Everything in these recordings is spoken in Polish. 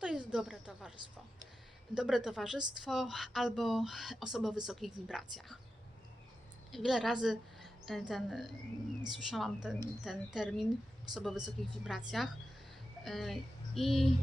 to jest dobre towarzystwo? Dobre towarzystwo albo osoba o wysokich wibracjach. Wiele razy e, ten, mm, słyszałam ten, ten termin osoba o wysokich wibracjach e, i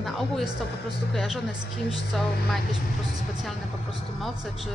na ogół jest to po prostu kojarzone z kimś, co ma jakieś po prostu specjalne po prostu moce, czy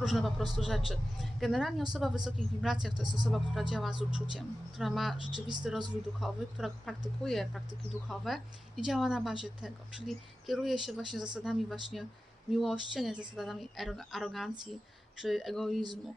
różne po prostu rzeczy. Generalnie osoba o wysokich wibracjach to jest osoba, która działa z uczuciem, która ma rzeczywisty rozwój duchowy, która praktykuje praktyki duchowe i działa na bazie tego, czyli kieruje się właśnie zasadami właśnie miłości, a nie zasadami arogancji czy egoizmu.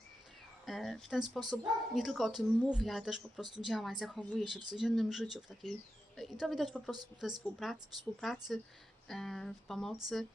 E, W ten sposób nie tylko o tym mówi, ale też po prostu działa i zachowuje się w codziennym życiu w takiej i to widać po prostu we współpracy, współpracy e, w pomocy.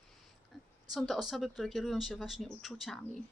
Są to osoby, które kierują się właśnie uczuciami,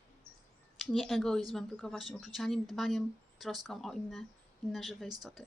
nie egoizmem, tylko właśnie uczuciami, dbaniem, troską o inne, inne żywe istoty.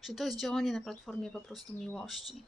Czyli to jest działanie na platformie po prostu miłości,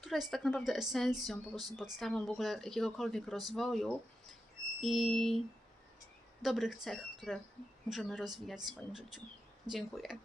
która jest tak naprawdę esencją, po prostu podstawą w ogóle jakiegokolwiek rozwoju i dobrych cech, które możemy rozwijać w swoim życiu. Dziękuję.